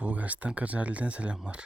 Bulgaristan Kırcaali'den selamlar.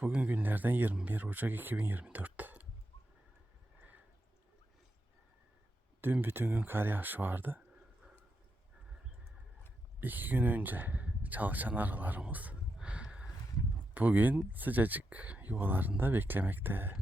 Bugün günlerden 21 Ocak 2024. Dün bütün gün kar yağışı vardı. İki gün önce çalışan arılarımız bugün sıcacık yuvalarında beklemekte.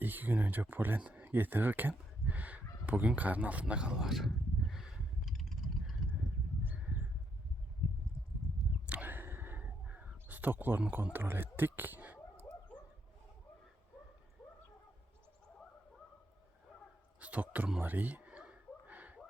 İki gün önce polen getirirken bugün karın altında kalırlar. Stoklarını kontrol ettik. Stok durumları iyi.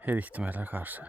Her ihtimale karşı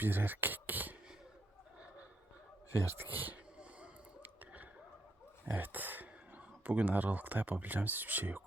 bir erkek verdik. Evet. Bugün aralıkta yapabileceğimiz hiçbir şey yok.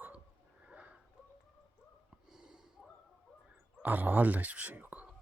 Aralarla hiçbir şey yok.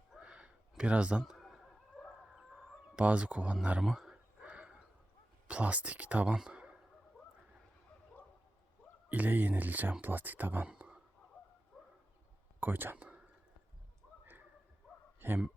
Birazdan bazı kovanlarımı plastik taban ile yenileceğim plastik taban koyacağım. Hem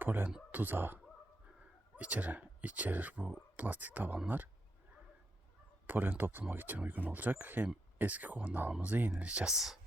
polen tuzağı içeri, içerir bu plastik tabanlar. Polen toplamak için uygun olacak. Hem eski kovanlarımızı yenileyeceğiz.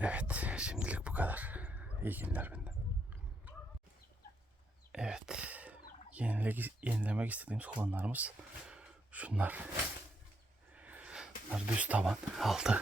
Evet, şimdilik bu kadar. İyi günler benden. Evet, yenile, yenilemek istediğimiz kovanlarımız şunlar. Bunlar düz taban aldı.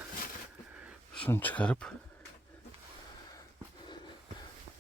Şunu çıkarıp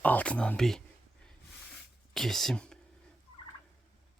altından bir kesim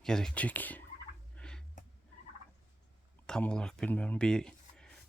gerekecek. Tam olarak bilmiyorum bir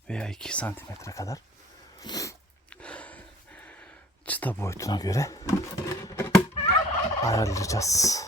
veya iki santimetre kadar çıta boyutuna göre ayarlayacağız.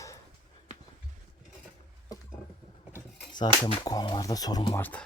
Zaten bu konularda sorun vardı.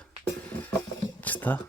Çıta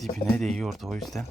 dibine değiyordu o yüzden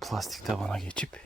plastik tabana geçip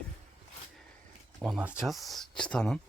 onaracağız. Çıtanın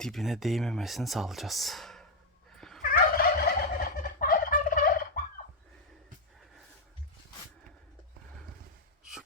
dibine değmemesini sağlayacağız.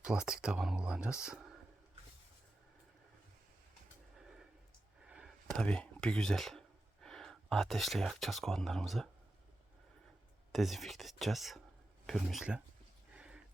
Plastik tabanı kullanacağız. Tabi bir güzel ateşle yakacağız kovanlarımızı. Dezenfekte edeceğiz. Pürmüzle.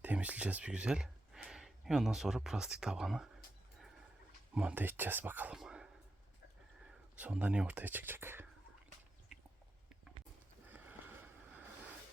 Temizleyeceğiz bir güzel. Ve ondan sonra plastik tabanı monte edeceğiz bakalım. Sonunda ne ortaya çıkacak?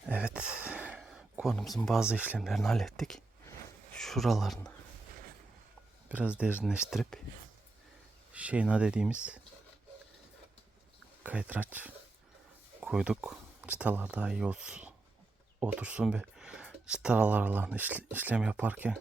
Evet. Konumuzun bazı işlemlerini hallettik. Şuralarını biraz derinleştirip şeyna dediğimiz kaydıraç koyduk. Çıtalar daha iyi olsun, otursun ve çıtalarla işle- işlem yaparken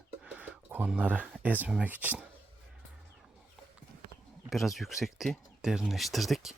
konuları ezmemek için biraz yüksekti. Derinleştirdik.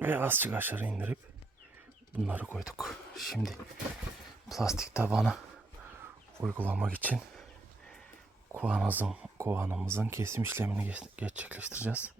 Ve azıcık aşağı indirip bunları koyduk. Şimdi plastik tabana uygulamak için kovanımızın, kovanımızın kesim işlemini ge- gerçekleştireceğiz.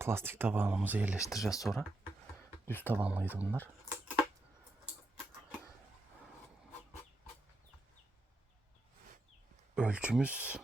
Plastik tabanımızı yerleştireceğiz sonra. Düz tabanlıydı bunlar. Ölçümüz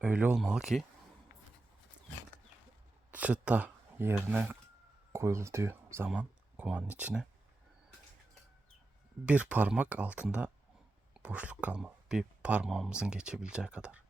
öyle olmalı ki çıta yerine koyulduğu zaman kovanın içine bir parmak altında boşluk kalmalı. Bir parmağımızın geçebileceği kadar.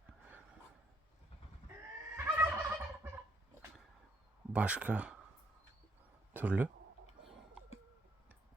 Başka türlü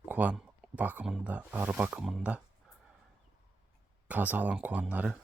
kovan bakımında, arı bakımında kaza alan kovanları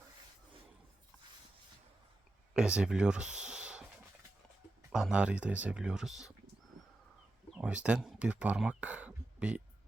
ezebiliyoruz. Ana da ezebiliyoruz. O yüzden bir parmak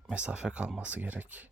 mesafe kalması gerek.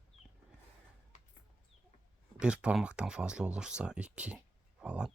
Bir parmaktan fazla olursa iki falan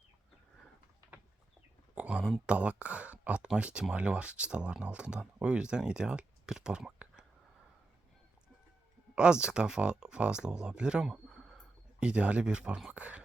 kovanın dalak atma ihtimali var çıtaların altından. O yüzden ideal bir parmak. Azıcık daha fa- fazla olabilir ama ideali bir parmak.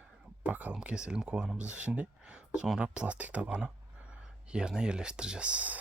Bakalım keselim kovanımızı şimdi. Sonra plastik tabana yerine yerleştireceğiz.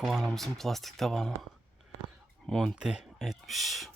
Kovanımızın plastik tabanı monte etmiş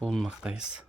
bulunmaktayız.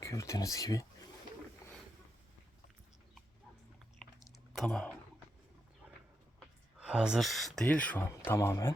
Gördüğünüz gibi tamam. Hazır değil şu an tamamen.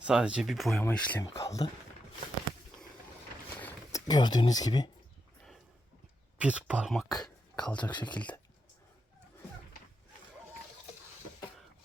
Sadece bir boyama işlemi kaldı. Gördüğünüz gibi bir parmak kalacak şekilde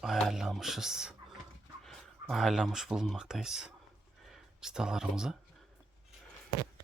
ayarlamışız. Ayarlamış bulunmaktayız. Çıtalarımızı.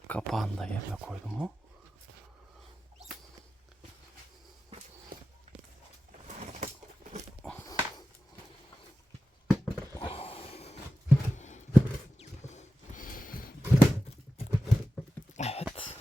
Kapağını da yerine koydum mu? Evet.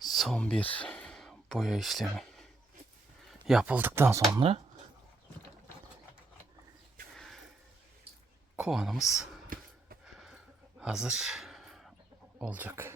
Son bir boya işlemi yapıldıktan sonra kovanımız hazır olacak.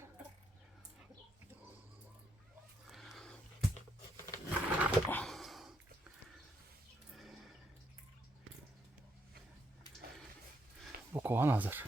Bu kovan hazır.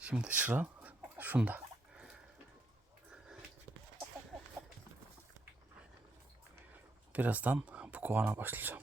Şimdi sıra şunda. Birazdan bu kovana başlayacağım.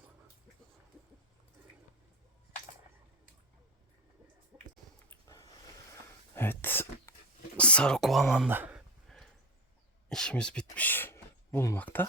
Evet. Sarı kovanla işimiz bitmiş bulunmakta.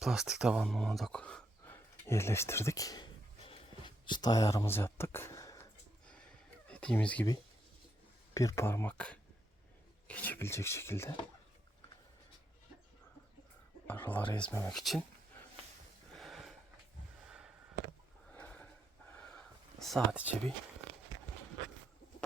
Plastik tabanlı ona da yerleştirdik. İşte ayarımızı yaptık. Dediğimiz gibi bir parmak geçebilecek şekilde araları ezmemek için sadece bir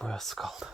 boyası kaldı.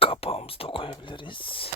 Kapağımızı da koyabiliriz.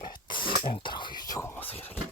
Evet, ön tarafı yüksek olması gerek.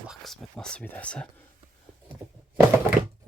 Allah kısmet nasip ederse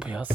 bu yaz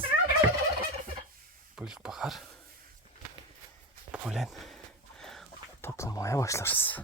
bu ilkbahar polen toplamaya başlarız.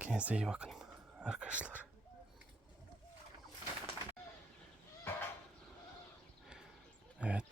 Kendinize iyi bakın arkadaşlar. Evet.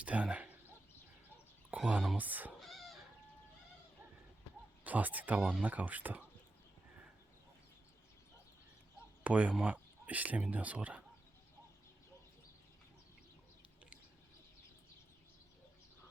Üç tane kovanımız plastik tavanına kavuştu. Boyama işleminden sonra.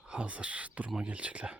Hazır duruma gelecekler.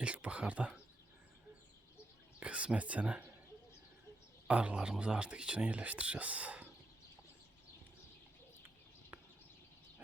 İlkbaharda kısmetse arılarımızı artık içine yerleştireceğiz.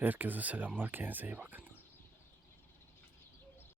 Herkese selamlar. Kendinize iyi bakın.